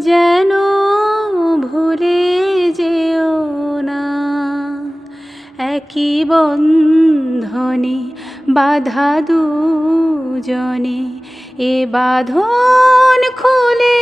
যেন ভুলে যেও না। একই বন্ধনে বাধা দুজনে এ বাঁধন খুলে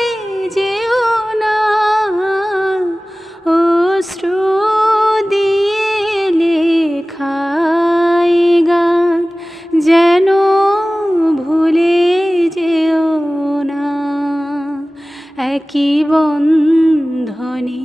একই বন্ধনে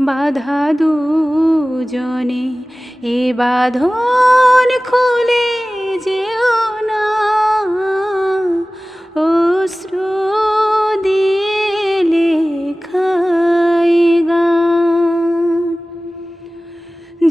বাধা দুজনে। এ বাঁধন খুলে যেও না। অশ্রু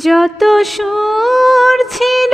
যত সুর ছিল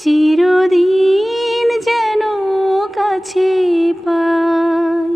চিরদিন যেন কাছে পাই।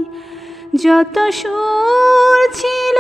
যত সুর ছিল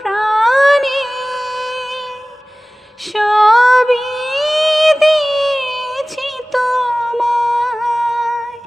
প্রাণে, সবই দিয়েছি তোমায়।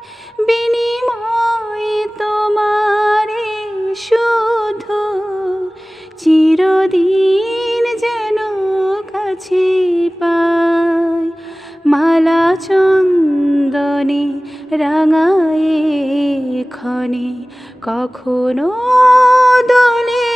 বিনিময় তোমারে শুধু চিরদিন যেন কাছে পাই। মালা চন্দনে রাঙায়ে ক্ষণে কখনো দোলে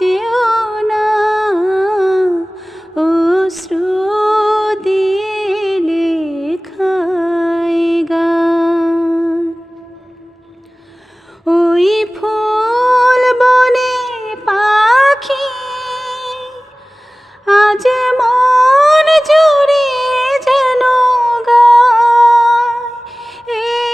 যেও না।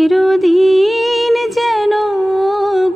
চিরদিন যেন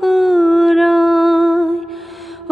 গোরয়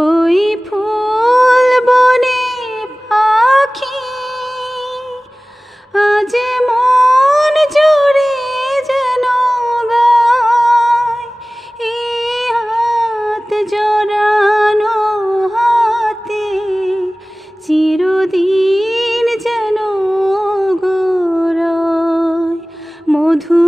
ওই ফুল বনে পাখি আজ মন জুড়ে যেন গায় এই হাত জড়ানো হাতে চিরদিন যেন গোরয় মধু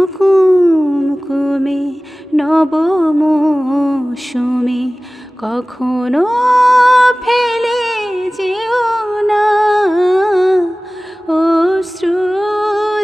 কুমকুমে নব মৌসুমে কখনো ফেলে যেও না। অশ্রু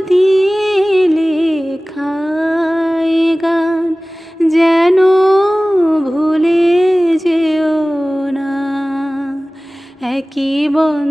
দিয়ে লেখায় গান যেন ভুলে যেও না। একই বন্ধনে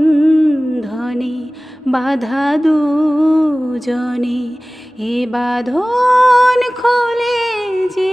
বাধা দুজনে এ বাঁধন খোলে যেও